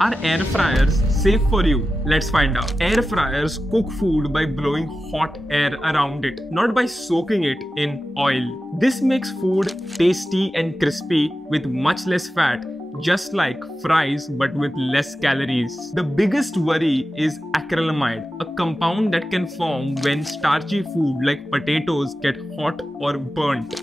Are air fryers safe for you? Let's find out. Air fryers cook food by blowing hot air around it, not by soaking it in oil. This makes food tasty and crispy with much less fat just like fries but with less calories. The biggest worry is acrylamide, a compound that can form when starchy food like potatoes get hot or burnt.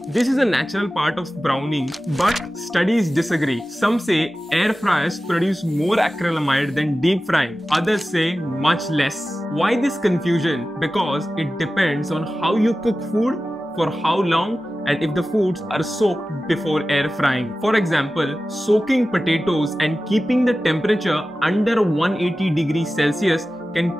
This is a natural part of browning, but studies disagree. Some say air fryers produce more acrylamide than deep frying. Others say much less. Why this confusion? Because it depends on how you cook food, for how long, and if the foods are soaked before air frying. For example, soaking potatoes and keeping the temperature under 180 degrees Celsius can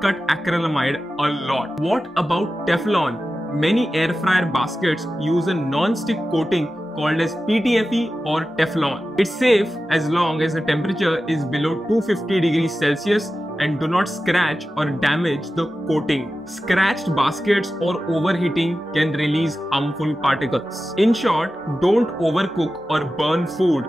cut acrylamide a lot. What about Teflon? Many air fryer baskets use a non-stick coating called as PTFE or Teflon. It's safe as long as the temperature is below 250 degrees Celsius and do not scratch or damage the coating. Scratched baskets or overheating can release harmful particles. In short, don't overcook or burn food.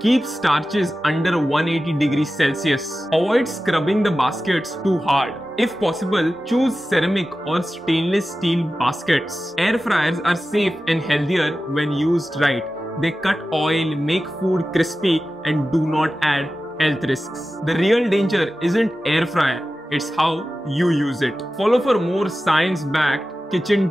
Keep starches under 180 degrees Celsius. Avoid scrubbing the baskets too hard. If possible, choose ceramic or stainless steel baskets. Air fryers are safe and healthier when used right. They cut oil, make food crispy, and do not add health risks. The real danger isn't air fryer, it's how you use it. Follow for more science-backed kitchen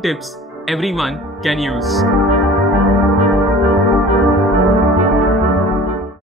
tips everyone can use.